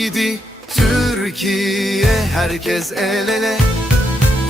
Haydi Türkiye herkes el ele.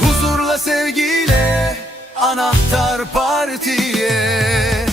Huzurla sevgiyle Anahtar partiye.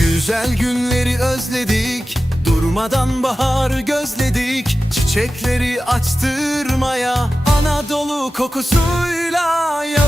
Güzel günleri özledik Durmadan baharı gözledik. Çiçekleri açtırmaya Anadolu kokusuyla Yavuz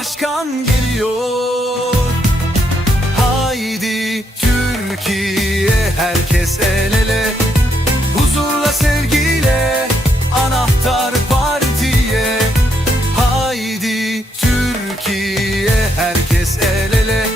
başkan geliyor. Haydi Türkiye herkes el ele. Huzurla sevgiyle anahtar partiye. Haydi Türkiye herkes el ele.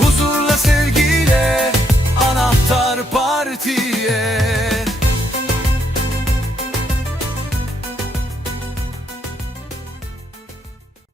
Huzurla sevgiyle anahtar partiye.